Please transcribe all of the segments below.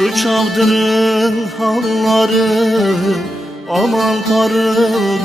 Şu çavdırın halları Aman parıldıyor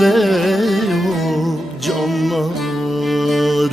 camları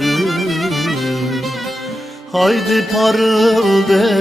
Haydi parıldıyor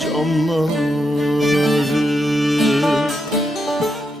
camları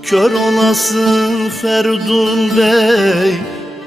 Kör olasın Ferdun Bey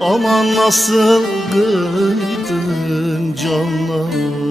Aman nasıl kıydın canları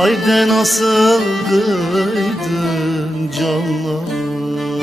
Haydi nasıl kıydın canları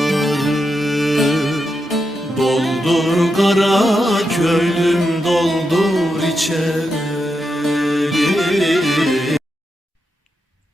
Doldur kara köylüm doldur içeri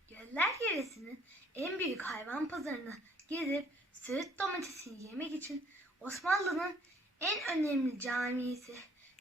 Göller Yöresi'nin en büyük hayvan pazarını gezip Söğüt domatesini yemek için Osmanlı'nın en önemli camisi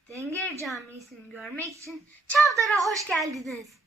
Dengeri Camisi'ni görmek için Çavdar'a hoş geldiniz.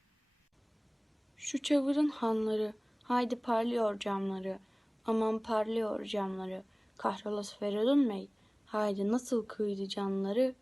Şu çavurun hanları, haydi parlıyor camları, aman parlıyor camları. Kahrolası Feridun Bey, haydi nasıl kıydı canları,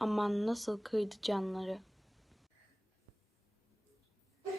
aman nasıl kıydı canları.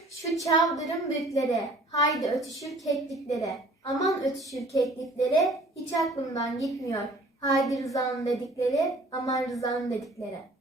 Şu çavdarın büklere, haydi ötüşür kekliklere. Aman ötüşür kekliklere, hiç aklımdan gitmiyor. Haydi Rıza'nın dedikleri, aman Rıza'nın dedikleri.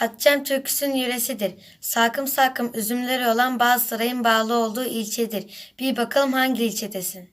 Hatçam türküsün yöresidir. Sakım sakım üzümleri olan bazı sarayın bağlı olduğu ilçedir. Bir bakalım hangi ilçedesin?